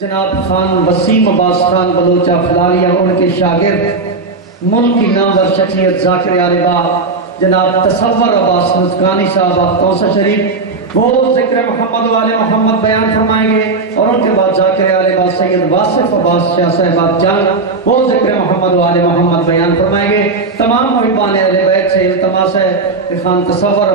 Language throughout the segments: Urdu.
جناب خان وسیم عباس خان بلوچہ فلالیہ ان کے شاگرد، ملک کی نامور شخصیت ذاکر عالبہ جناب تصور عباس نزکانی صاحب آفتوں شریف؟ وہ ذکر محمد و آل محمد بیان فرمائیں گے اور ان کے بعد ذاکر عالبہ سید واصف عباس شاہ صاحبات جان وہ ذکر محمد و آل محمد بیان فرمائیں گے تمام محبان اہل بیت سے التماس ہے کہ خان تصور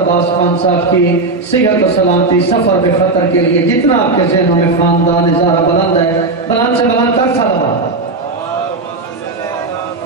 عباس خان صاحب کی صحت و سلامتی سفر بے خطر کے لیے جتنا آپ کے ذہنوں میں خاندان ازارہ بلند ہے، بلند سے بلند کر سالہ نعرہ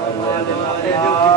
رسالت نعرہ حیدری انتر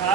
صلوات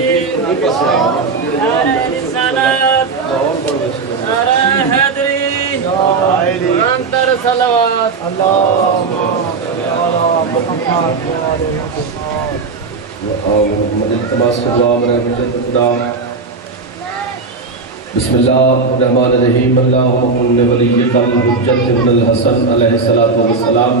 بسم اللہ الرحمن الرحیم اللہم قل ولیک الحجت ابن الحسن علیہ السلام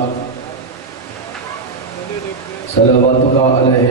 صلواتک علیہ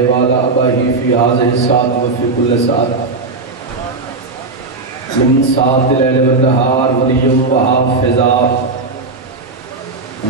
حاضر الساعت وفی کل ساعت من ساعت لیل والنہار ولیم و حافظا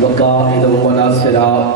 وقائد و ناصرا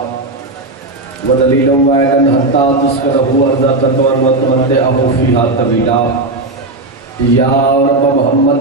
ودلیل وعیدن حتی تسکرہو ارضا تطور و فیہا طویلا۔ یا رب محمد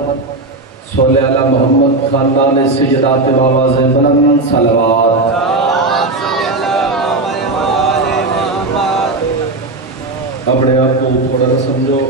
صلی اللہ محمد خاندان سجدات بابا سے بلند صلوات۔ اپنے آپ کو تھوڑا نہ سمجھو۔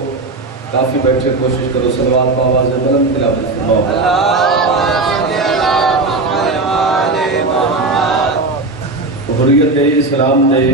کافی بیٹھے کوشش کرو۔ صلوات بابا سے بلند تلاوت فرماؤ۔ حریت اسلام نے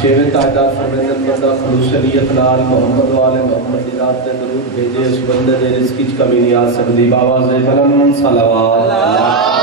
چھویں تعداد فرمیندن بندہ خلوص نیت نال محمد والے محمد دی ذات تے درود بھیجے۔ اس بندے دے رزق وچ کمی نہیں آ سکدی بابا سے بلند صلوات۔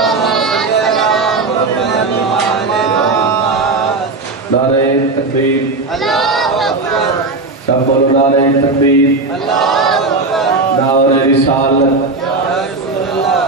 نعرہ تکبیر۔ اللہ اکبر سب بولو نعرہ تکبیر۔ اللہ اکبر نعرہ رسالت۔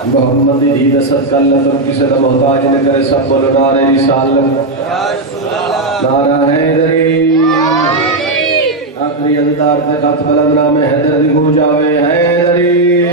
محمد دی دست کل تم کسی کا محتاج نہ کرے، سب بولو نعرہ رسالت۔ نعرہ حیدری۔ آخری ازدار تک ہاتھ بلند نام حیدر دی ہو جاوے۔ حیدری۔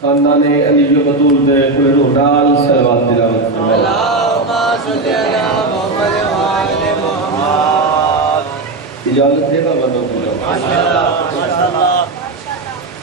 خاندان علی و بطول دے کل روح ڈال سلوات دلاوت فرمائے اجازت ہے۔ بابا نو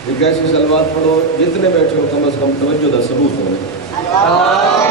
ایک ایسی سلوات پڑھو جتنے بیٹھے ہو کم از کم توجہ دا ثبوت ہونے۔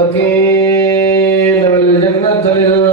للمتقين والجنة للمؤمنين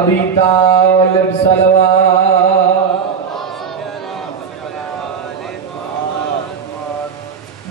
أبي طالب صلوات۔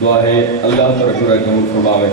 دعا ہے اللہ پر رجوع قبول فرماوے۔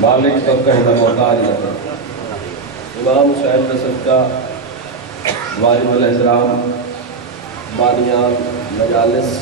مالک سب کا ہدہ محتاج نہ کر امام صاحب نصر کا واجب الاحترام بانیان مجالس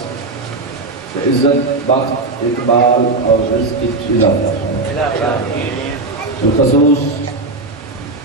عزت بخت اقبال اور رزق کی اضافہ بالخصوص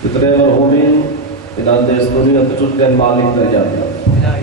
اتنے مرحومین انہاں دیس دنیا تچل کے مالک در جاتے۔ ہیں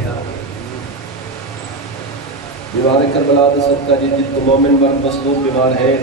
بیمار کربلا دے صدقہ جی جت مومن مرد مصلوب بیمار ہے،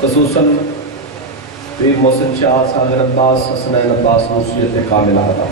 خصوصاً پیر محسن شاہ ساگر عباس حسنین عباس نصیت کامل آتا۔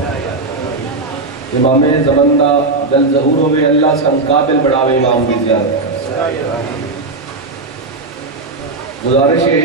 امام زمان دا دل ظہور ہوئے، اللہ سن قابل بڑھاوے امام کی زیارت۔ گزارش ہے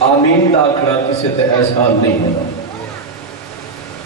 آمین دا کھڑا کسی تے احسان نہیں ہونا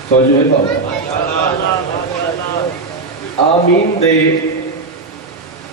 توجہ ہے بابا۔ آمین دے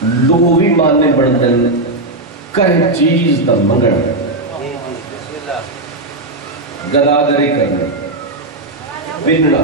لغوی معنی بڑھن کہیں چیز دا منگن گداگری کرنا۔ بننا۔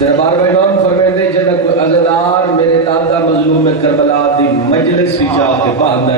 دربار میں امام فرمیندے جنہ کوئی عزدار میرے دادا مظلوم کربلا دی مجلس ہی چاہ کے باندھ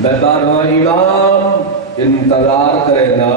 میں بارہاں امام انتظار کرے نا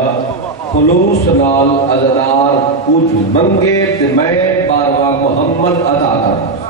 خلوص نال عزدار کچھ منگے تے میں بارہاں محمد عطا کر۔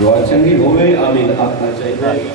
دعا چنگی ہوئے آمین۔ آخنا چاہیے۔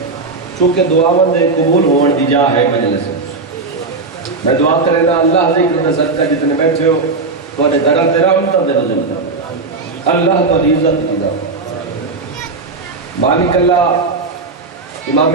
چونکہ دعا دے قبول ہون دی جا ہے مجلس۔ میں دعا کرے نا اللہ ذکر میں صدقہ جتنے بیٹھے ہو تو انہیں درہ تیرا ہمتا دے نظر اللہ تو عزت کی دا مالک اللہ امام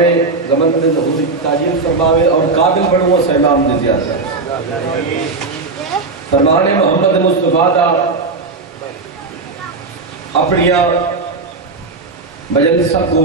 زمن دے ظہور کی تاجیر فرماوے اور قابل بڑھو سے امام دے زیادہ فرمانے محمد مصطفیٰ دا اپنیا مجلسہ کو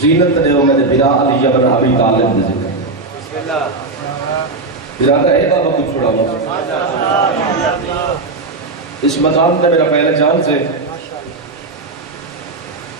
زینت دے ہو میں نے علی ابن ابی طالب دے ذکر۔ ارادہ ہے بابا کچھ چھوڑا ہوا اس مقام نے میرا پہلے جان سے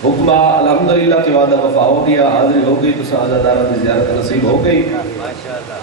حکمہ، الحمدللہ کے وعدہ وفا ہو گیا، حاضری ہو گئی تو سعادہ دارہ کی زیارت نصیب ہو گئی۔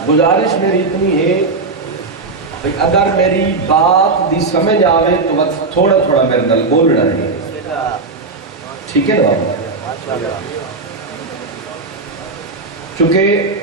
گزارش میری اتنی ہے اگر میری بات دی سمجھ آوے تو وقت تھوڑا تھوڑا میرے دل بولنا ہے ٹھیک ہے نا بابا؟ چونکہ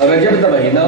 رجب دا مہینہ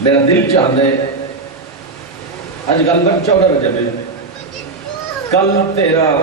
میرا دل چاہتا ہے۔ آج کل بن چودہ رجب ہے۔ کل تیرا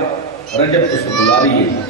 رجب تو سکولاری ہے۔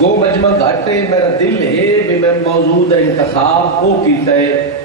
گو مجمع گھاٹے، میرا دل ہے کہ میں موجود انتخاب کو کیتا ہے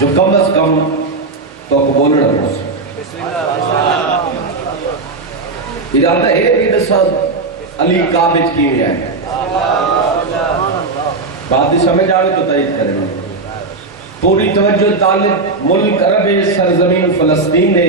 جو کم از کم تو کو بولنا ہو۔ ارادہ ہے کہ دسا علی قابج کی ہے بات ہی سمجھ آئے تو تائید کریں۔ پوری توجہ طالب ملک عرب سرزمین فلسطین نے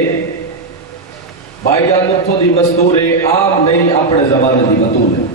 بھائی جان اتھو دی مستور ہے، عام نہیں، اپنے زبان دی بطول ہے۔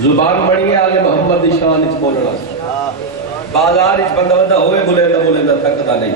زبان بڑی ہے آلے محمد دی شان اچ بولنا۔ بازار اچ بندہ بندہ ہوئے، بولے نہ بولے، نہ تھکتا نہیں۔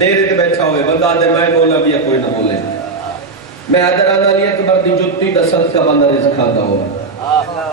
دیرے تے بیٹھا ہوئے، بندہ دے میں بولا بھی کوئی نہ بولے۔ میں ادھر آنا لیا کہ بردی جتی دست کا بندہ رزق کھاتا ہوا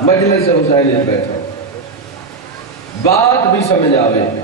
مجلس سے حسین اچ بیٹھا۔ بات بھی سمجھ آوے۔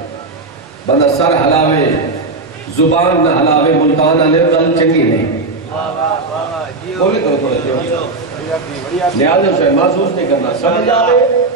بندہ سر ہلاوے۔ زبان نہ ہلاوے ملتان علیہ دل چنگی نہیں۔ بولے کرو تھوڑے سے۔ لہذا سے محسوس نہیں کرنا۔ سمجھ آوے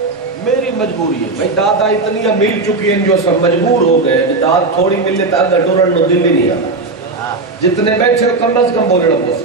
میری مجبوری ہے۔ بھئی دادا اتنی مل چکی ہیں جو سب مجبور ہو گئے داد تھوڑی ملے تا اگر ڈورن نو دل نہیں آتا۔ جتنے بیٹھے ہو کم از کم بولنا پوسی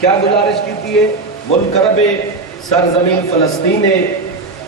کیا گزارش کیتی ہے؟ ملک عرب سرزمین فلسطین ہے۔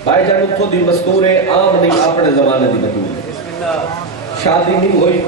بھائی جان اتھو دی مستور ہے، عام نہیں، اپنے زمانے دی بطور شادی نہیں ہوئی۔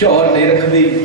شوہر نہیں رکھ دی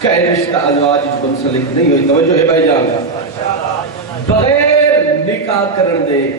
کہہ رشتہ ازواج منسلک نہیں ہوئی، توجہ ہے بھائی جان۔ بغیر نکاح کرن دے،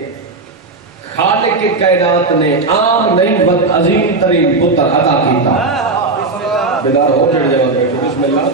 خالق کے کائنات نے عام نہیں بد عظیم ترین پتر عطا کیتا۔ بیدار ہو جڑ جواب بیٹھو بسم اللہ۔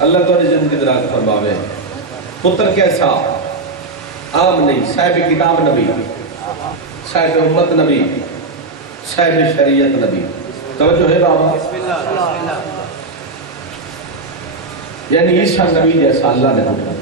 اللہ تو زندگی دراز فرماوے۔ پتر کیسا؟ عام نہیں، صاحب کتاب نبی، صاحب امت نبی، صاحب شریعت نبی۔ توجہ ہے بابا۔ یعنی عیسیٰ نبی جیسا اللہ نے بولا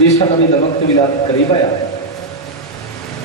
عیسیٰ نبی دا وقت ولادت قریب آیا۔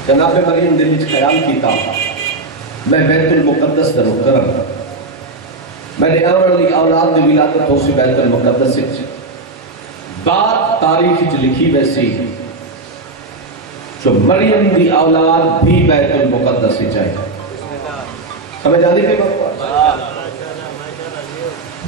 جناب مریم دل وچ خیال کیتا۔ میں بیت المقدس دا کرم میں نے آمر لی اولاد دی ولادت ہو سی بیت المقدس وچ۔ بات تاریخ وچ لکھی ویسی جو مریم دی اولاد بھی بیت المقدس وچ آئی۔ سمجھ آدھی کہ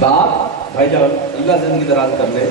بات بھائی جان اللہ زندگی دراز کر لے۔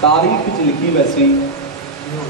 تاریخ وچ لکھی ویسی۔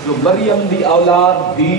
جو مریم دی اولاد بھی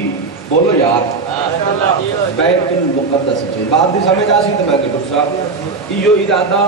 بولو یار۔ بیت المقدس وچ بات دی سمجھ آ سی تے میں کہ صاحب ایو ارادہ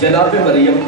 جناب مریم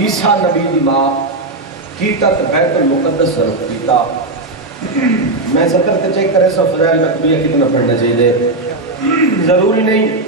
عیسیٰ نبی دی ماں کیتا تے بیت المقدس رکھ کیتا۔ میں سطر تے چیک کرے سو فضائل مکبیہ کتنا پڑھنا چاہیے ضروری نہیں.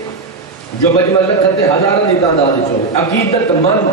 جو مجمع لکھتے ہزاروں کی تعداد چو عقیدت مند.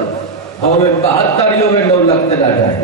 ہوئے بہتر ہی ہوئے نو لکھتے نہ جائے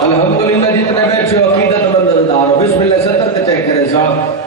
الحمدللہ جتنے بیٹھے ہو، عقیدت مند ازدار ہو. بسم اللہ سطر تے چیک کرے سا.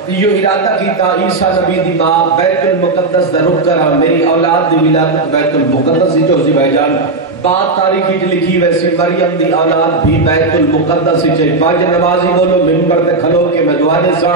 یہ ارادہ کیتا عیسیٰ نبی دی ماں بیت المقدس دا رخ کرا میری اولاد دی ولادت بیت المقدس ہی جو سی بھائی جان بات تاریخی جو لکھی ویسی مریم دی اولاد بھی بیت المقدس ہی چاہیے پاج نمازی بولو ممبر تے کھلو کے میں دعا سا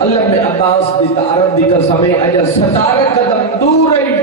اللہ میں عباس دی تعرف دی قسمیں، اجا ستارہ قدم دور رہی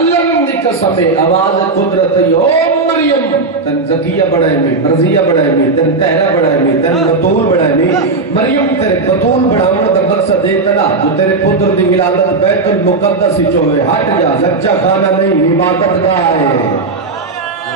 اللہ دی قسمیں، آواز قدرت او مریم۔ تن زکیہ بڑھائے میں، مرضیہ بڑھائے میں، تن تہرہ بڑھائے میں، تن بطول بڑھائے میں۔ مریم تیرے بطول بڑھاؤں دا مقصد دے تلا جو تیرے پدر دی ولادت بیت المقدس چوہے ہٹ جا، لچا کھانا نہیں، عبادت کا ہے۔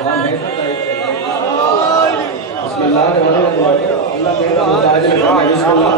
بسم اللہ الرحمن الرحیم۔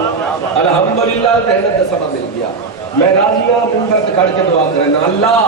الحمدللہ تحلت کا مل گیا۔ میں راضیہ منبر سے کھڑ کے دعا کرنا اللہ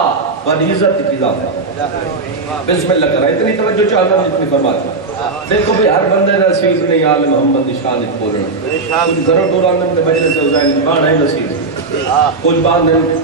بن عزت کی ذات بسم اللہ کرا اتنی توجہ چاہتا ہوں اتنی فرما دیکھو بھی ہر بندے نصیب نہیں آل محمد نشان بولنا کرو دوران میں بجنے سے ازائل جبان ہے نصیب۔ کچھ بات نہیں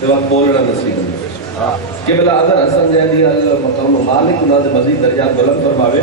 تو بولنا نصیب۔ نہیں قبلہ حضر حسن زیدی اللہ مقام مالک، انہاں دے مزید درجات بلند فرماوے۔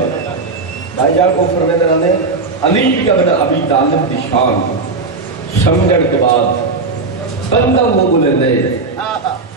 بھائی جان کو فرمے دے رانے علی ابن ابی طالب دی شان۔ سمجھن کے بعد بندہ وہ بولے دے۔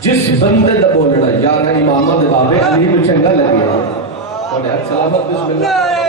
جس بندے دا بولنا یار امامہ دے بابے علی کو چنگا لگے۔ تو نے سلامت، بسم اللہ۔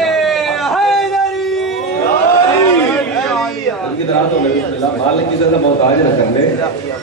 کی درات ہو بسم اللہ۔ مالک کی زندہ محتاج نہ کرنے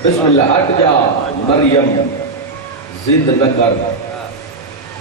بسم اللہ، ہٹ جا، مریم۔ زد نہ کر۔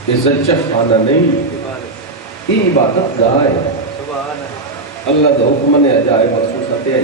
عزت چخانا نہیں۔ یہ عبادت گاہ ہے۔ اللہ دا حکم نے اجائے مخصوص آتے ہیں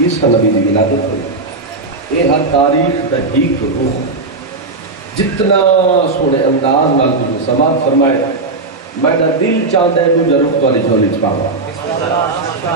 عیسیٰ نبی دی ولادت ہوئی۔ یہ ہر تاریخ دا ہیک روح۔ جتنا سونے انداز نال تجھے سماعت فرمائے میرا دل چاہتا ہے مجھے رخ والی جھولی چھپاوا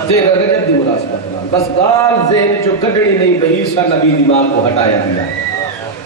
تیرا رجب دی مناسبت نال۔ بس گال ذہن جو کڈڑی نہیں بھئی عیسیٰ نبی دی ماں کو ہٹایا دیا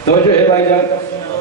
تو جو ہے بھائی جان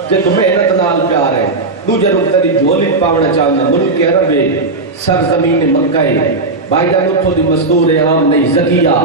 کہ تو محنت نال پیار ہے دوجہ رخ تیری جھولی پاونا چاہتا ملک عرب ہے سرزمین مکہ ہے۔ بھائی جان اتھو دی مزدور عام نہیں، زکیہ،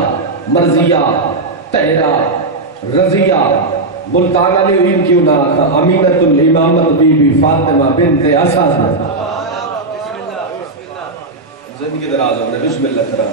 مرضیہ، تہرہ، رضیہ۔ ملتان علی ان کیوں نہ آکھا امینت الامامت بی بی فاطمہ بنت اسد۔ زندگی دراز ہونے، بسم اللہ کرا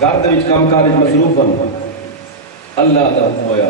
گھر دے وچ کام کارج مصروف بن اللہ دا حکم ہویا۔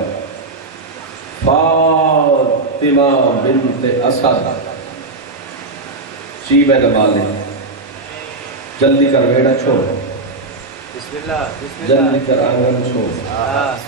فاطمہ بنت اسد۔ شیب ہے مالک جلدی کر ویڑا چھوڑ۔ جلدی کر آنگن چھوڑ۔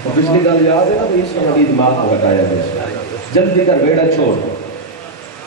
اور پچھلی گل یاد ہے نا بھی اس نبی دماغ کو ہٹایا گیا۔ جلدی کر ویڑا چھوڑ۔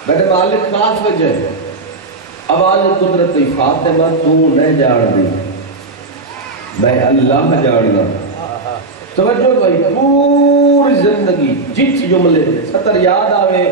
میرے مالک وجہ ہے۔ آواز قدرت فاطمہ تو نہ جان دی میں اللہ جاننا۔ توجہ بھائی، پوری زندگی جس جملے ستر یاد آوے،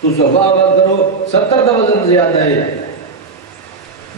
تو صفا کرو، ستر دا وزن زیادہ ہے۔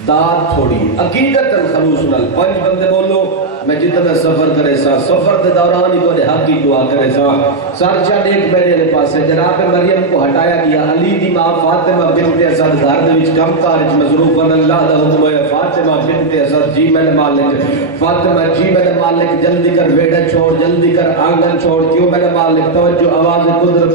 داد تھوڑی عقیدت خلوص نال پنج بندے بولو۔ میں جتنا سفر کرے سا، سفر دے دوران ہی تو نے حق کی دعا کرے سا۔ سر چند ایک بیٹے نے پاس ہے۔ جناب مریم کو ہٹایا گیا۔ علی دی ماں فاطمہ بنت اسد گھر دے وچ کم کار وچ مصروف ان اللہ دا حکم ہے، فاطمہ بنت اسد جی میں مالک۔ فاطمہ جی میں مالک۔ جلدی کر بیٹا چھوڑ، جلدی کر آنگن چھوڑ۔ کیوں میں مالک؟ توجہ، آواز قدرت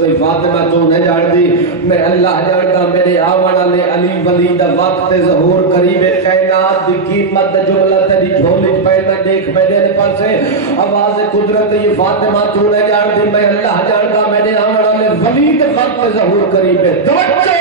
سے۔ فاطمہ تو نہ جان دی میں اللہ جانتا، میرے آون والے علی ولی دا وقت ظہور قریب کائنات دی قیمت، جملہ تیری جھولی پہنا دیکھ۔ میرے پاسے آواز قدرت یہ فاطمہ تو نہ جان دی؟ میں اللہ جانتا میرے آون والے ولی دے وقت ظہور قریب ہے توجہ!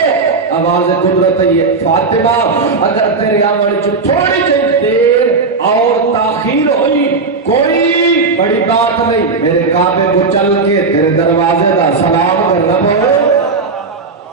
آواز قدرت یہ فاطمہ، اگر تیرے آون چ تھوڑی سی دیر اور تاخیر ہوئی، کوئی بڑی بات نہیں۔ میرے کعبے کو چل کے تیرے دروازے کا سلام کرنا پڑے۔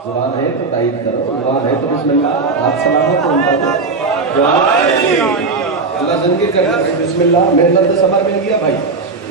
زبان ہے تو تائید کرو، زبان ہے تو بسم اللہ۔ ہاتھ سلامت ہو جی۔ اللہ زندگی کرتا ہے، بسم اللہ محنت سے سمر مل گیا بھائی،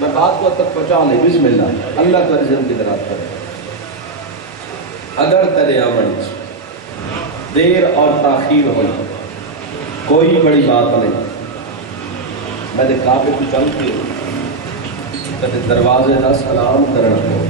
میں بات کو تک پہنچا لے بسم اللہ اللہ کا زندگی درات کرے اگر تیرے آمن دیر اور تاخیر ہوئی کوئی بڑی بات نہیں۔ میں نے کعبے کو چل کے کہتے دروازے کا سلام کرنا ہو۔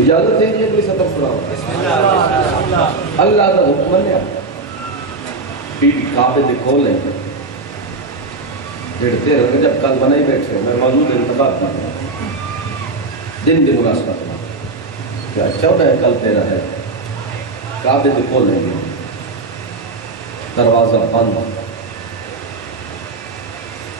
اجازت ہے یہ کوئی سطر سلام اللہ کا حکم ہے بیٹی کعبے دے کھول کھولے بھیڑتے رہے جب کل بنا ہی بیٹھے میں موجود انتخاب کر دن کی مناسبت کیا چودہ ہے، کل تیرا ہے۔ کعبے کو کھولیں گے۔ دروازہ بند۔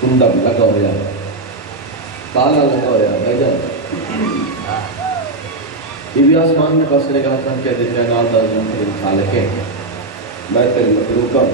کنڈم لگا ہوا۔ تالا لگا ہوا۔ بجا یہ بھی آسمان میں بس لگا تھا کہ دن میں نال دا زم کریں خالقے میں تیری مخلوقہ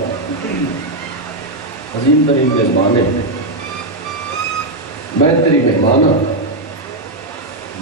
عظیم ترین میزبان ہے میں تیری مہمان ہوں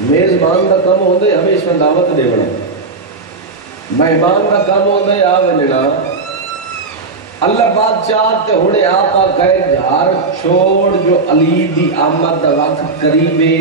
میزبان کا کم ہوتا ہے ہمیشہ دعوت دے بڑا مہمان کا کم ہوتا ہے آ بننا اللہ بادشاہ تے ہونے آقا کہے جھار چھوڑ جو علی دی آمد دا وقت قریبے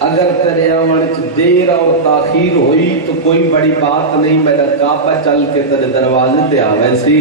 اگر تیرے آمد دیر اور تاخیر ہوئی تو کوئی بڑی بات نہیں میرا کعبہ چل کے تیرے دروازے تے آوے سی۔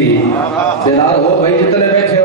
بیدار ہو بھائی جتنے بیٹھے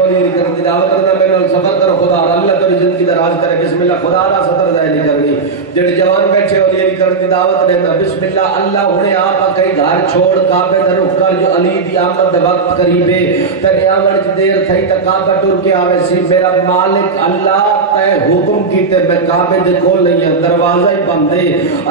ہو نہیں کرنا میں نے سفر کرو، خدا را اللہ تیری زندگی دراز کرے، بسم اللہ، خدا را سفر ضائع نہیں کرنی جڑے جوان بیٹھے ہو نہیں کرنی دعوت دینا بسم اللہ اللہ ہونے آقا کئی گھر چھوڑ، کعبے تے رخ کر جو علی دی آمد دا وقت قریبے۔ تیرے آمد دیر تھئی تا کعبہ ٹر کے آوے سی، میرا مالک اللہ تے حکم کیتے، میں کعبے دے کھول نہیں ہاں، دروازہ ہی بندے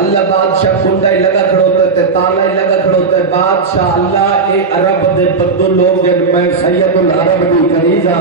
اللہ بادشاہ کنڈا ہی لگا کھڑوتے تے، تالا ہی لگا کھڑوتے بادشاہ اللہ، اے عرب دے بدو لوگ میں سید العرب دی کنیزہ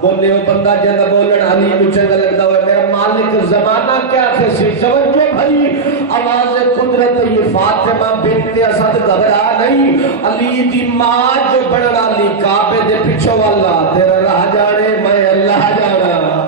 بولے ہو بندہ جنہ بولن علی مجھے لگتا ہوئے، میرا مالک زمانہ کیا تھے؟ سی سمجھو بھائی، آواز قدرت یہ فاطمہ بنت اسد گھبرا نہیں۔ علی دی ماں جو بڑھنا لی کعبے دے پیچھو والا تیرا راہ جانے، میں اللہ جانا۔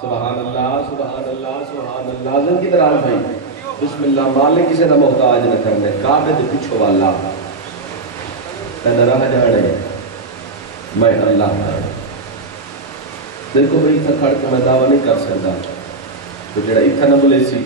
سبحان اللہ سبحان اللہ سبحان اللہ زن کی طرح بھائی۔ بسم اللہ مالک کسے نہ محتاج نہ کرنے، کعبے دے پیچھو والا تیرا راہ جانے۔ میں اللہ جانا دیکھو بھئی اتھا کھڑ کے میں دعویٰ نہیں کر سکتا۔ تو جڑا اتھا نہ بلے سی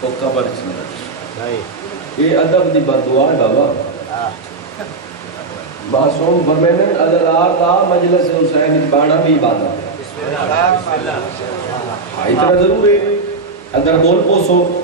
تو قبر یہ ادب دی بدعا ہے بابا۔ معصوم فرمینے اگر آتا مجلس حسین بانا بھی عبادت۔ ہاں اتنا ضرور ہے۔ اگر بول پوسو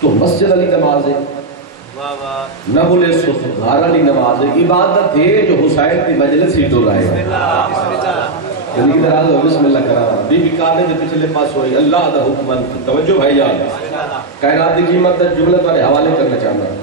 تو مسجد علی نماز ہے۔ نہ بولے سو سدھار علی نماز ہے عبادت ہے جو حسین کی مجلس ہی ڈو رہے ہیں یعنی کہ دراز ہو بسم اللہ کرا۔ بی بی کعبے کے پچھلے پاس ہوئی اللہ دا حکمن توجہ بھائی جان۔ کائنات کی قیمت دا جملہ تمہارے حوالے کرنا چاہتا ہوں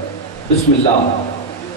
بسم اللہ۔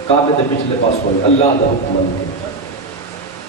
کعبے کے پچھلے پاس ہوئی اللہ دا حکمن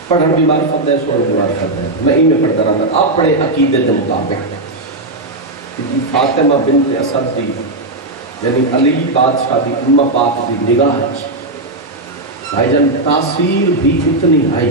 پڑھن بھی معرفت ہے سوڑ بھی معرفت ہے۔ میں ہی میں پڑھتا رہا اپنے عقیدے کے مطابق۔ فاطمہ بنت اسد دی یعنی علی بادشاہ دی امہ پاک دی نگاہ ہے بھائی جان، تاثیر بھی اتنی آئی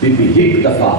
بی بی، ایک دفعہ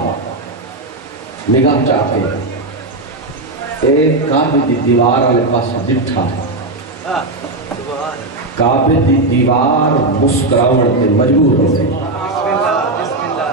نگاہ چاہتے ایک کعبے دی دیوار والے پاس جٹھا۔ کعبے دی دیوار مسکراون تے مجبور ہو گئی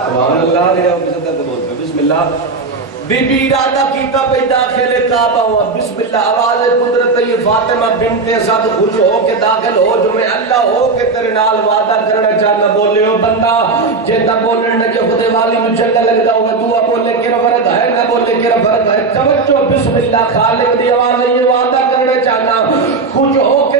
سبحان اللہ علیہ وسلم بسم اللہ۔ بی بی ارادہ کیتا پہ داخل کعبہ ہوا۔ بسم اللہ، آواز قدرت یہ فاطمہ بنت اسد خوش ہو کے داخل ہو۔ جو میں اللہ ہو کے تیرے نال وعدہ کرنا چاہنا بولے ہو بندہ۔ جیتا بولنے نہ کہ خدے والی مجھے لگتا ہوا دعا بولے کہ فرق ہے، نہ بولے کہ فرق ہے۔ توجہ، بسم اللہ، خالق دی آواز یہ وعدہ کرنا چاہنا خوش ہو کے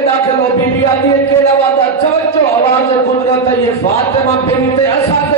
داخل ہو بی بی آدھی ہے کیڑا وعدہ؟ توجہ، آواز قدرت یہ فاطمہ بنت اسد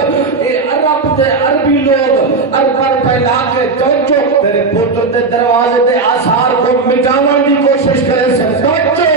عرب دے عربی لوگ عربر پھیلا کے توجہ، تیرے پوتر دے دروازے دے آثار کو مٹاون دی کوشش کرے سے۔ توجہ،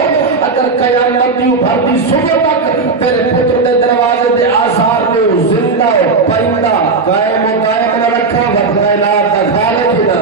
اگر قیامت دی ابھر دی صبح تک تیرے پوتر دے دروازے دے آثار کو زندہ پائندہ قائم و قائم نہ رکھا بھرنا لا تخالے بنا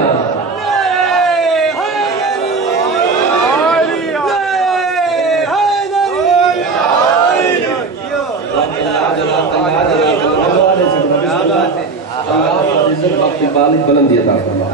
بالغ بلندی عطا فرما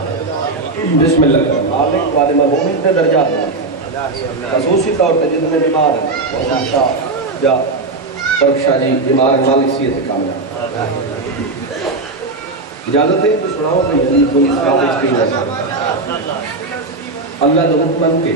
بسم اللہ۔ مالک فاطمہ مومن کے درجات خصوصی طور پہ جتنے بیمار ہیں حسن یا فرق شاہ جی بیمار مالک سیت کامل اجازت ہے تو سناؤ کہ یعنی کوئی اس کا تشکیل ہے۔ اللہ تو حکمن کے۔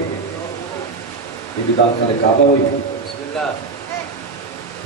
یہ بھی داخل کعبہ ہوئی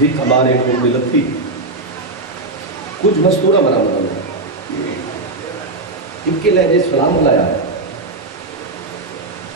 ہک ہمارے کو ملت تھی۔ کچھ مستورہ بنا بنا ان کے لہجے سلام لایا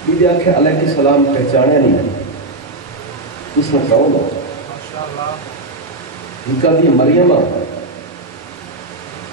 بیدی آنکھیں علیہ کی سلام پہچانے نہیں۔ اس نے کون ہو ان کا بھی مریم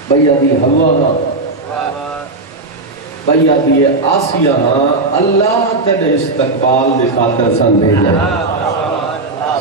بھئی آدھی ہوا ہاں بھئی آدھی آسیہ ہاں اللہ تیرے استقبال دی خاطر سن دے جائے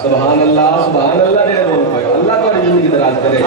سبحان اللہ سبحان اللہ نے بول پائے اللہ کو رجل کی دراز کرے۔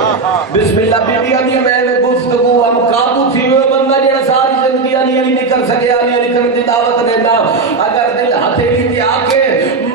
بسم اللہ بی بی آدھی میں نے گفتگو ہم قابو تھی ہوئے بندہ جیڑا ساری زندگی علی علی نہیں کر سکے علی علی کرنے دی دعوت دینا اگر دل ہتھیلی تے آکے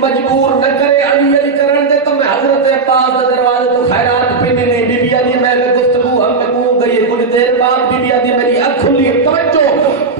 مجبور نہ کرے علی علی کرن دے تو میں حضرت عباس دے دروازے تو خیرات پینی نہیں۔ بی بی آدھی میں نے گفتگو ہم میں گوں گئی کچھ دیر بعد بی بی آدھی میری اکھ کھلی۔ توجہ!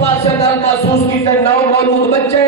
پاسے دل محسوس کی تے نو مولود بچے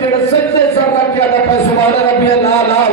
جڑے سجدے سر رکھ کے تے سبحان ربی اللہ لا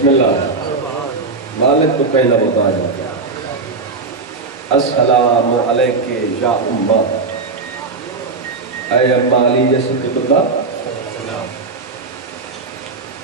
بسم اللہ۔ مالک کو پہلا بتا جاتا السلام علیکم یا امہ اے امہ علی جیسے کا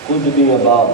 کچھ دن بعد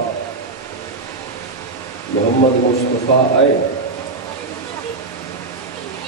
محمد مصطفیٰ آئے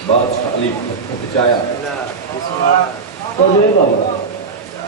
بادشاہ علی خط چایا تو جو بابا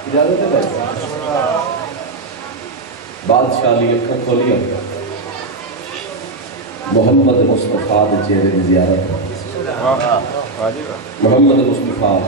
اجازت ہے۔ بادشاہ علی اکھر کھولی محمد مصطفیٰ دے چہرے کی زیارت محمد مصطفیٰ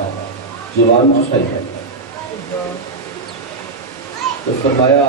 زبان جو صحیح ہے۔ تو فرمایا،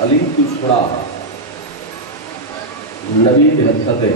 علی تو چھڑا نبی بھی حدثت ہے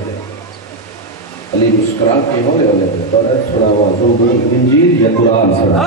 علی مسکرا کے ہو گئے ہوئے پر چھڑا ہوا زوبر انجیل یا قرآن سنا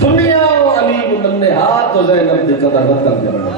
دنیا و علی ہاتھ و زینب دے قدر رتن کرنا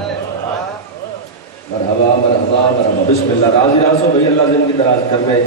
مرحبا مرحبا مرحبا۔ بسم اللہ راضی راسو بھئی اللہ زندگی دراز کرنے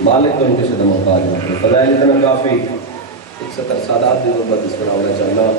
مالک تو ان کے صدر محتاج ہوتے فضائل اتنا کافی۔ ایک ستر سادات دی ضرورت اس پر ہونا چاہنا۔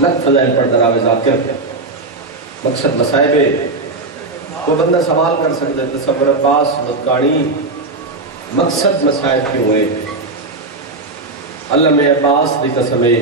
لگ فضائل پر دراوے ذاکر۔ مقصد مسائبے کو بندہ سوال کر سکتے تصور پاس مدکانی مقصد مسائب کے ہوئے اللہ میں عباس دی قسمے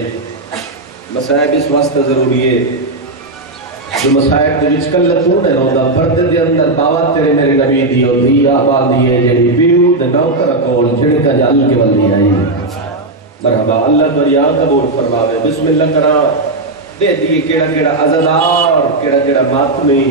مسائب اس واسطہ ضروری ہے جو مسائب دے وچ کلتوں نے روندا پردے دے اندر باوا تیرے میرے نبی دی او دی آباد دی ہے جڑی بیو دے نوکر کول جڑے کا جل کے ولی آئی مرحبا، اللہ دریا قبول فرماوے۔ بسم اللہ کرا۔ دے دیئے کیڑا کیڑا عزدار، کیڑا کیڑا ماتمی،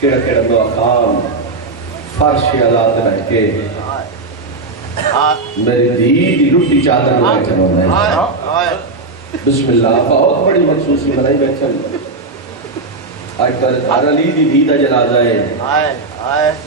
کیڑا کیڑا مواخام فرش آزاد رکھ کے میری دی دی روٹی چادر میں بیٹھا ہونا بسم اللہ بہت بڑی مخصوصی بنائی بیٹھا آج کل ہر علی دی دی دا جنازہ ہے۔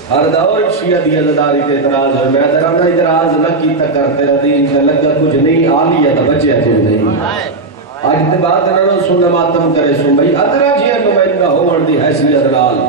ہر دور شیعہ دی عزداری تے اعتراض ہے۔ میں درانہ اعتراض نہ کیتا کرتے رہتی انشاءاللہ کا کچھ نہیں آلی ہے تو بچے ہے کچھ نہیں۔ آج تے بات نہ سن ماتم کرے سن۔ بھئی ادرا جی نمائندہ ہون دی حیثیت نال۔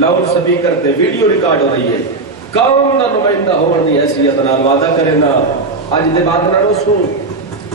لاؤڈ سپیکر تے ویڈیو ریکارڈ ہو رہی ہے۔ کون نہ نمائندہ ہون دی حیثیت نال وعدہ کرے نا۔ اج دے بات نہ سن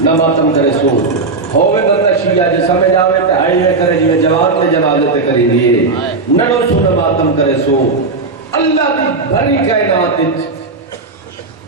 نہ ماتم کرے سن۔ ہوے بندہ شیعہ جے سمجھ آوے تے ہائی نہ کرے جی جوان دے جنازے تے کری جی۔ دیے نہ نو سن ماتم کرے سو۔ اللہ دی بھری کائنات وچ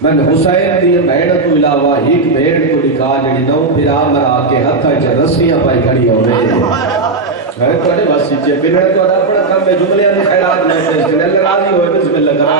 میں حسین دی بھیڑ تو علاوہ ایک بھیڑ کو دکھا جڑی نو پھرا مرا کے ہتھ وچ رسیاں پائی کھڑی ہوے ہے تواڈے بس چے بنا تواڈا اپنا کم ہے جملے دی خیرات میں پیش کرے اللہ راضی ہوئے بسم اللہ کرا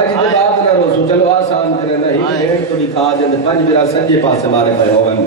اج دی بات نہ روسو چلو آسان کرے نہ ایک بھیڑ تو دکھا جے پنج میرا سجے پاسے مارے پے ہوون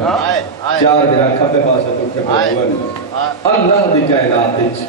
چار میرا کھبے پاسے تو کھبے ہوون اللہ دی کائنات وچ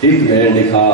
ایک بھیڑ دکھا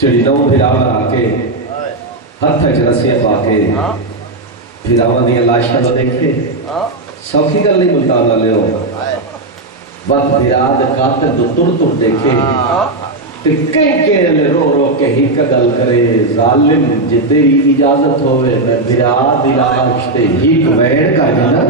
چڑی نو پھرا مرا کے ہاتھ وچ رسیاں پا کے۔ پھراواں دی لاشاں تو دیکھے سوکھی گل نہیں ملتان والے ہو۔ وقت براد قاتل تو تر تر دیکھے۔ تے کئی کہنے لے رو رو کے ہی قدل کرے۔ ظالم جے تیری اجازت ہوئے، میں براد علاش تے ہی کمین کا دینا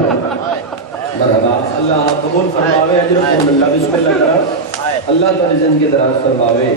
مرحبا۔ اللہ قبول فرماوے، اجر کو اللہ بسم اللہ کرا اللہ تعالی زندگی دراز فرماوے۔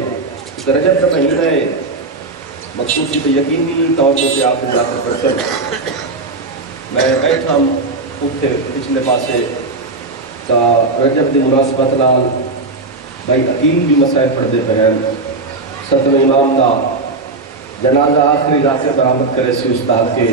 رجب کا مہینہ ہے۔ مخصوصی پہ یقینی طور پر آپ کو ملاقات پرسن میں بیٹھا ہوں اتنے پچھلے پاسے تا رجب دی مناسبت نال بھائی عقیم بھی مسائل پڑھ دے پہ ہیں۔ ستم امام دا جنازہ آخری رات سے برآمد کرے سی استاد کے۔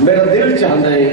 میرا دل چاہتا ہے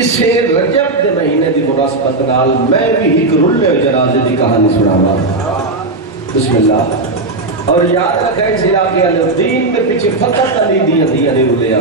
اسے رجب دے مہینے دی مناسبت نال میں بھی ایک رلے جنازے دی کہانی سناوا بسم اللہ اور یاد رکھیں ضلع کے الدین کے پیچھے فقط علی دی دی علی رلیا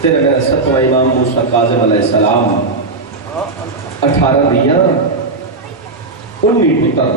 تیرے میرا ستواں امام موسیٰ کاظم علیہ السلام اٹھارہ دیاں انی پتر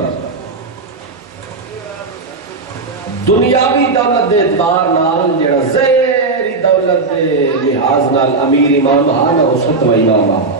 دنیاوی دولت دے اعتبار نال جڑا زہری دولت دے لحاظ نال امیر امام ہاں نہ ستواں امام ہاں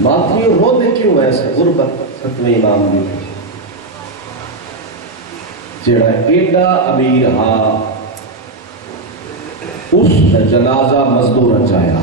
ماتمی رو دے کیوں ایسے غربت ستویں امام دی؟ جڑا ایڈا امیر ہاں اس جنازہ مزدور چاہیا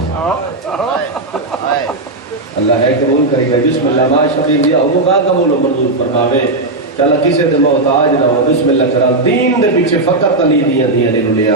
اللہ ہے قبول کرے گا۔ بسم اللہ ما شکیم دیا وہ کا قبول و منظور فرماوے۔ کہ اللہ کسے دے محتاج نہ ہو۔ بسم اللہ کرا، دین دے پیچھے فقط علی دیا دیا نے لیا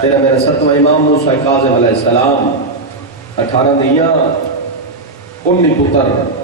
تیرا میرا ستوہ امام موسیٰ کاظم علیہ السلام، اٹھارہ دیا انی پتر۔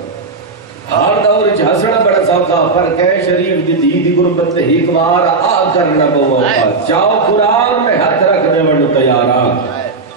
ہر دور چ بڑا سوکھا، پر کہ شریف دی دی دی غربت تے ایک بار آ کرنا پوا چاو قرآن میں ہاتھ رکھ دے ون تیارا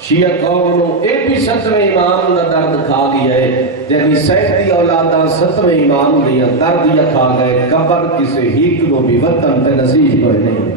شیعہ قوم نو اے بھی ستویں امام دا درد کھا گیا ہے۔ جنہی سیدی اولادا ستویں امام دیا درد یا کھا گئے، قبر کسے ہیک نو بھی وطن تے نصیب ہوئے نہیں۔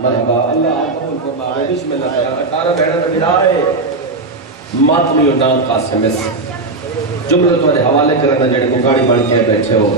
مرحبا، اللہ قبول فرمائے بسم اللہ۔ کرا اٹھارہ بہنہ تے ملائے ماتمی اور نام قاسم اس جملہ تمہارے حوالے کرنا جڑے کو گاڑی بڑھ کے بیٹھے ہو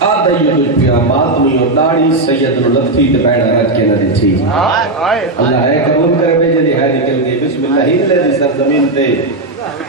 آدھا یہ تو پیا ماتمی اور داڑی سید نو لطفی تے بیڑا رج کے نہ دیچھی اللہ ہے قبول کرے بے جدی ہے نکل گئی۔ بسم اللہ ہی لے دی سرزمین تے۔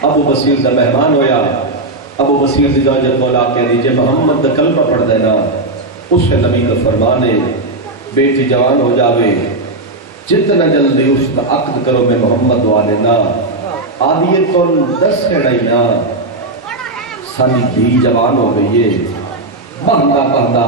ابو بصیر دا مہمان ہویا۔ ابو بصیر دی جاجت مولا کے دیجے محمد دا کلمہ پڑھ دینا اس سے نبی کا فرمانے، بیٹی جوان ہو جاوے۔ جتنا جلدی اس کا عقد کرو میں محمد والے نا، آدھی کن دس کڑائی نا۔ ساری بھی جوان ہو گئی ہے۔ بہندہ بہندہ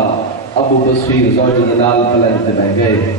ابو بصیر زوج دنال پلنتے بہ گئے۔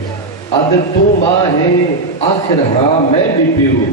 اد تو ماں ہے، آخر حرام میں بھی پیو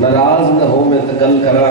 ناراض نہ ہو میں تگل کرا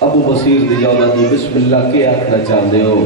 ابو بصیر دی جولا دی بسم اللہ کے آخنا چاہتے ہو۔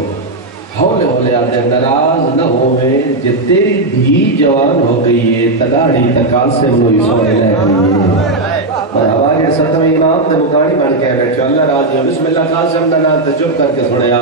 ہولے ہولے آتے ناراض نہ ہو میں جے تیری بھی جوان ہو گئی ہے، تگاڑی تکال سے منوی سونے لے گئی ہے۔ اور ہمارے ستویں امام دے مکانی بن کے بیٹھو اللہ راضی ہے۔ بسم اللہ قاسم دا نام تے چپ کر کے سنیا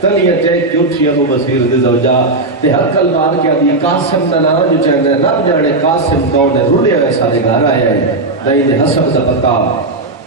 تلیہ چیک کی اٹھی ابو بصیر دے زوجہ۔ تے حقل مار کے ابھی قاسم دا نام جو چاہتے رب جانے قاسم کون ہے۔ رولے ہوئے سارے گھر آئے ہیں۔ نہیں دے حسب دا پتا۔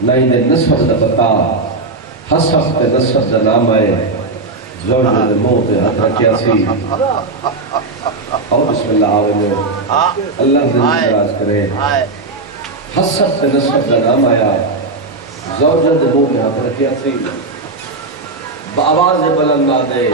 نہیں دے نصب دا پتا۔ حسب تے نصب دا نام ہے زوجہ دے موہ تے حق رکھیا سی۔ اور بسم اللہ آوے میں اللہ دے نراز کرے۔ حسب تے نصب دا نام آیا. زوجہ دے تے حق رکھیا سی بآواز بلند نہ دے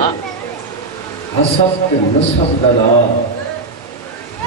حسب تے نصب دا نام.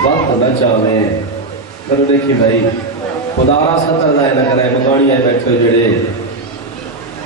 وقت نہ چاہے کرو دیکھی بھائی. خدا را ستر لائے نہ کرے مگانی آئے بیٹھے ہو جڑے.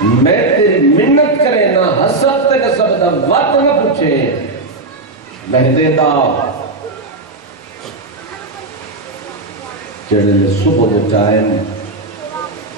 میں تیری منت کرے نہ حسب تے نصب دا وقت نہ پوچھے. مہدے دا جڑے لے صبح دے ٹائم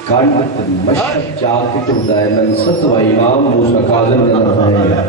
کانڈت مشک چاہ کی ٹردہ ہے من ستوہ امام موسیٰ کاظم نے نظر ہے۔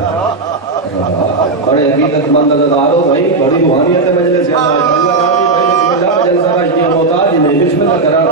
بڑے حقیقت مند نظارو بھائی، بڑی روحانیت ہے مجلس ہے اللہ جلسہ راشدی محتاج میں بسم اللہ کرا۔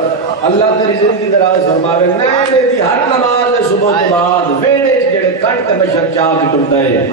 اللہ تیری زندگی دراز فرماوے نینے دی ہر نماز صبح کے بعد ویڑے جڑے کٹ کے مشک چاہ کی ٹردہ ہے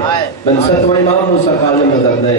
من ستوہ امام موسیٰ کاظم نظر دے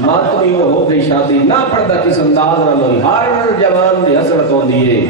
ماتمی ہو گئی شادی نہ پڑھتا کس انداز لوئی ہر جوان دی حسرت ہو دیئے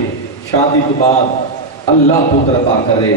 شادی تو بعد اللہ پتر عطا کرے۔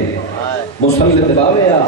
مسلط باوے آ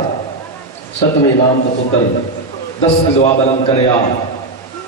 ستویں امام کا پتر۔ دس دعا بلند کریا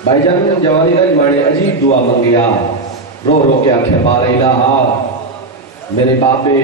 بھائی جان جوانی رج مانے عجیب دعا منگیا رو رو کے آنکھیں بار الہا میرے باپے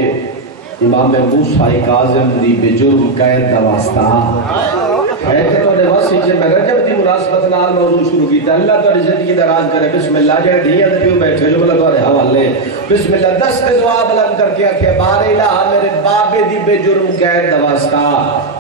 امام موسیٰ کاظم دی بے جرم قید دا واسطہ۔ ہے کہ تو نے واسطے جے میں رجب مناسبت نال موضوع شروع کیتا اللہ تو زندگی دراز کرے۔ بسم اللہ جے دھیاں تے پیو بیٹھے جو بلا تو حوالے۔ بسم اللہ دس تے دعا بلند کر کے کہ بار الہ، میرے بابے دی بے جرم قید دواستا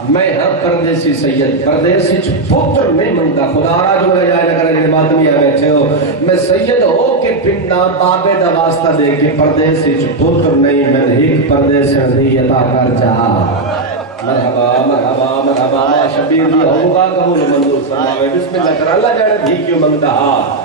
میں ہر پردیسی سید، پردیسی چ پتر نہیں منگتا۔ خدا را جو رہ جائے نہ کرے جے بات میں بیٹھے ہو۔ میں سید ہو کے پنڈا بابے دا واسطہ دے کے پردیسی چ پتر نہیں، میں ایک پردیسی نہیں عطا کر چاہا۔ مرحبا مرحبا مرحبا. یا شبیر جی ہوگا قبول منظور فرماوے. بسم اللہ کر، اللہ جانے بھی کیوں منگتا ہا.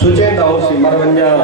سچے دا ہو سی مرونجا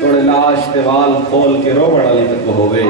توڑے لاش دیوال کھول کے روڑ علی تک ہوئے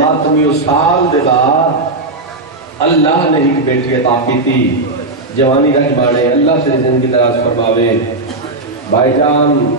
ماتمیو سال دے بعد اللہ نے ایک بیٹی عطا کی تھی جوانی رہ باڑے، اللہ سے زندگی دراز فرماوے. بھائی جان،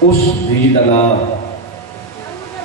اس بھی دنا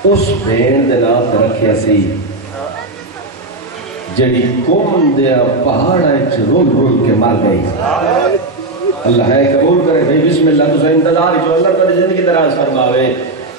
اس بین دنا رکھیا سی. جڑی قوم دے پہاڑ اچ رول رول کے مار گئی۔ اللہ ہے قبول کرے بھئی بسم اللہ، تو انتظار جو اللہ تعالی زندگی دراز فرماوے۔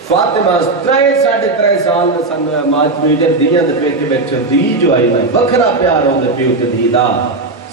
فاطمہ ترے ساڑھے ترے سال میں سن ماج میں دیاں دے پیٹ کے بیٹھے دی جو آئی میں بکھرا پیار ہوں دے پیو تے دی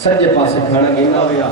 سجے پاسے کھانا گینا ہویا۔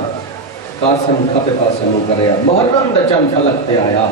قاسم کھپے پاسے نو کریا۔ محرم دا چند فلک تے آیا۔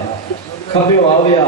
کھپیو آویا۔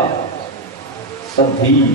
سب دھی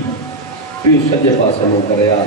پیو سجے پاسے نو کریا۔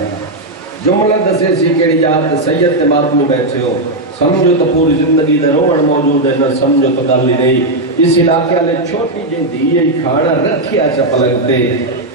جملہ دسے سی کیڑی یاد سید تے مات میں بیٹھے ہو سمجھو تو پوری زندگی دے روڑ موجود ہے، نہ سمجھو تو گل ہی نہیں۔ اس علاقے والے چھوٹی جی دیئے کھانا رکھیا چا پلک دے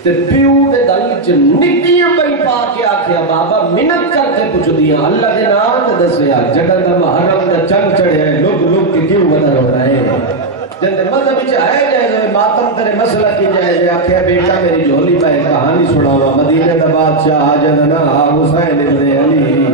تے پیو دے دل چ نکیاں بئی پا کے آکھیا، بابا منت کر کے پوچھ دیا اللہ دے نام تے دسیا، جگہ دا محرم دا چنگ چڑھے لوگ لوگ کے کیوں بدل ہو رہے ہیں؟ جن مذہب وچ ہے جائے ماتم تیرے مسئلہ کی جائے جو آکھیا بیٹا میری جھولی پہ کہانی سناوا مدینے دا بادشاہ حاجن نہ حسین ابن علی۔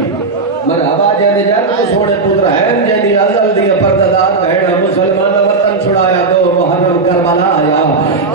مرحبا جنے جان کو سونے پتر ہے جنی ازل دی پردادار بہن مسلمان وطن چھڑایا تو محرم کربلا آیا۔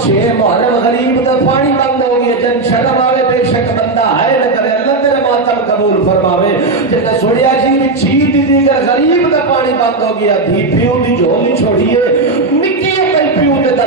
چھ محرم غریب دا پانی بند ہو گیا، جن شرم آوے، بے شک بندہ ہے نہ کرے اللہ تیرے ماتم قبول فرماوے۔ جن سوڑیا جی بھی چھی دی دیگر، غریب دا پانی بند ہو گیا، دھی پیو دی جھولی چھوڑیے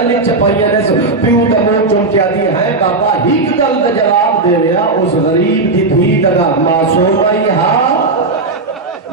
نکی کئی نے پیو دا منہ چون کے آدھی ہے بابا ہی دل دا جواب دے رہا، اس غریب دی دھی دا معصوم آئی ہاں۔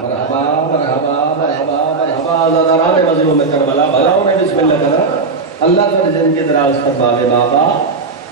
مرحبا مرحبا مرحبا مرحبا۔ زادران مظلوم کربلا۔ بھلاؤں نے بسم اللہ کرا۔ اللہ کا رجن کے دراز فرماوے، بابا۔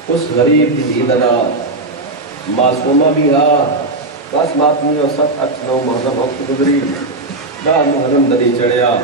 اس غریب کی دیدنا معصومہ بھی ہا بس ماتمی اور ست اٹھ نو محرم وقت گزری۔ دا محرم دری چڑھیا۔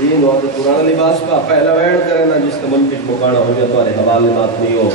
دین اور پرانا لباس پا پہلا ویڑ کرے نا، جس کا من کچھ مکانا ہو گیا تو آرے حوالے ماتمی ہو۔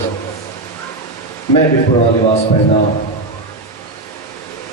میں بھی پرانا لباس پہنا۔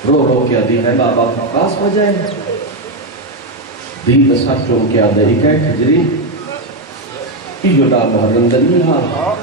رو رو کیا دی ہے، بابا پاس وجہ ہے۔ دین سچ چون کیا دری کہ ہجری۔ ایو دا محرم دنی ہا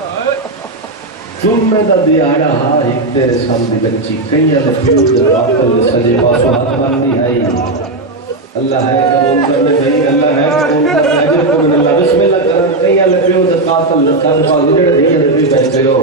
تم میں ہاں۔ دا دیاڑا ہا ایک تیرے سامنے بچی۔ کئی اللہ پیو دے باپل سجے پاسو ہاتھ باندھی ہے۔ اللہ ہے قبول کرنے بھئی اللہ ہے قبول کرنے اجر کو من اللہ، بسم اللہ کرن کئی اللہ پیو دے قاتل کر پا گجڑ دی ہے پیو بیٹھے ہو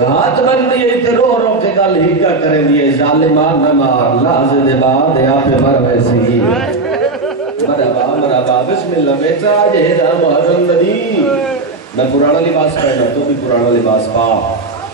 ہاتھ بند دیئے تے رو رو کے گل ہکا کریں دیئے ظالمان نہ مار لازے دے بعد یا پہ مر ویسی مرحبا مرحبا، بسم اللہ بیٹا جہے دا محرم ندی میں پرانا لباس پہنا تو بھی پرانا لباس پا۔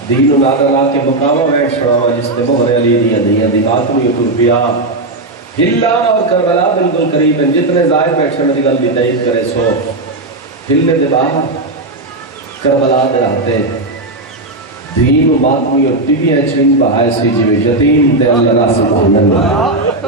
دین و نادر لا کے مقامہ بیٹھ شڑاوا جس نے مہر علی دیا دیا، دی بات میں یکر پیا ہلا اور کربلا بالکل قریب ہیں، جتنے ظاہر بیٹھنے اچھا دی گل بھی تائید کرے، سو۔ ہلنے دے باہر کربلا دے رہتے دین و ماتمی اور ٹیویاں چھین بہائے سی جیوے یتیم تے اللہ را سبحان اللہ۔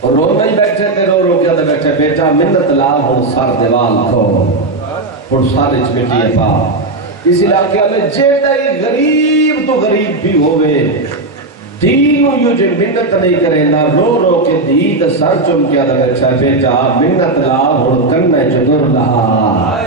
اور رو نہیں بیٹھے تے رو رو کیا تے بیٹھے۔ بیٹا، منت لا ہوں سار دیوال کو۔ اور سارے چ ہے پا اس علاقے میں جیڑا ہی غریب تو غریب بھی ہوئے دین و یو منت نہیں کرے نا رو رو کے دید سر چم کیا تے بیٹھا بیٹا منت لا ہوں کرنا جدر لہا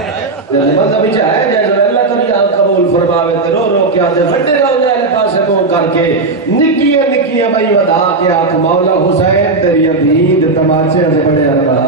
مطلب یہ ہے جیسے اللہ تعالی آپ قبول فرماوے تے رو رو کے آتے بڑے رو جائے پاسے کو کر کے نکیاں نکیاں بھائی ودا کے آنکھ مولا حسین تیری عبید تماچے سے بڑے اربا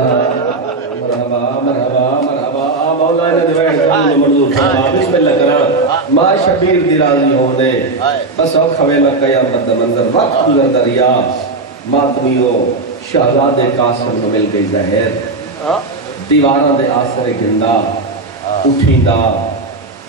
مرحبا مرحبا مرحبا مولا نے دوائے بسم اللہ کرا ما شبیر دی راضی ہوں دے بس او خویلہ قیامت دا منظر وقت گزر دریا۔ ماتمیو شہزاد قاسم کو مل گئی ظاہر دیواراں دے آسرے گندا اٹھیندا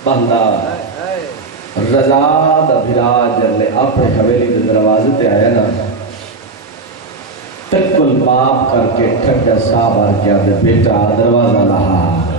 بہندا۔ رضا دا بھرا جلے اپنے حویلی دے دروازے تے آیا نا۔ تکل باپ کر کے ٹھڈا صاحب آ کیا دے بیٹا دروازہ لہا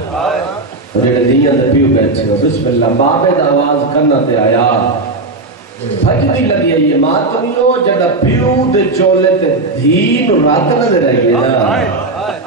جڑے دیاں دے پیو بیٹھے ہو۔ بسم اللہ، بابے دا آواز کرنا تے آیا۔ بھج بھی لگی ہے یہ ماتمیو جڑا پیو دے چولے تے دین رات نظر آئی ہے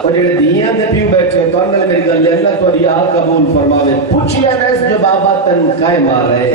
اور جڑے دیاں دے پیو بیٹھے ہو تو انہوں نے میری گل اللہ تو ریا قبول فرماوے۔ پوچھیا نیس جو بابا تن کائے مارے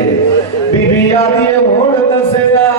بی بی آدھی ہون دسنا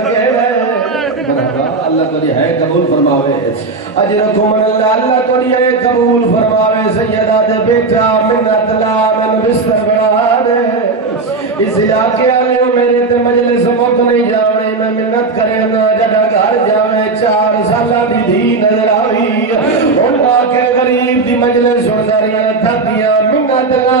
اس علاقے والے میرے تے مجلس مک نہیں جاوے میں منت کرے نا جڑا گھر جاوے، چار سالاں دی دھی نظر آئی ہن آ کے غریب دی مجلس سن دریاں تھکیاں منت لا،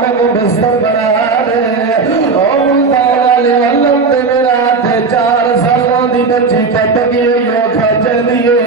میں بستر بڑا دے۔ او ملتان والے علم تے میرا تے چار سالاں دی بچی کٹ گئی او کھچ دیے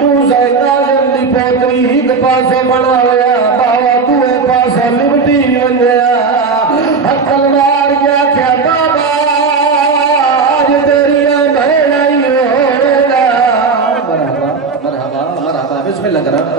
موسی کاظم دی پوتری ایک پاسے بنایا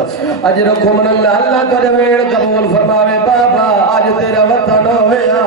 کرم اجرکم من اللہ اللہ کا جویڑ قبول فرماوے بابا آج تیرا وطن ہویا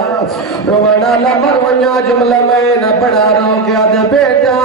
رونا لمر ونیا جملہ میں نہ پڑھا رو گیا دے بیٹا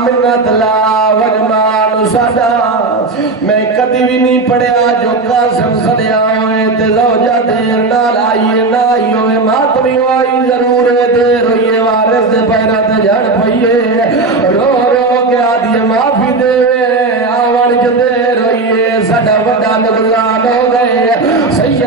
منت لا وجمان سادا میں کدی بھی نہیں پڑھیا جو قاسم سڑیا ہوئے تے زوجہ دیر نال آئیے نہ ہوئے ماتمی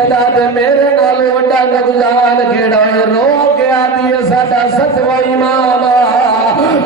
سیدہ دے میرے نال وڈا نگزار کیڑا ہے رو کے آدھی سڑا ستوا امام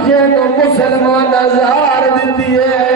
جن مسلمان نظار دیتی ہے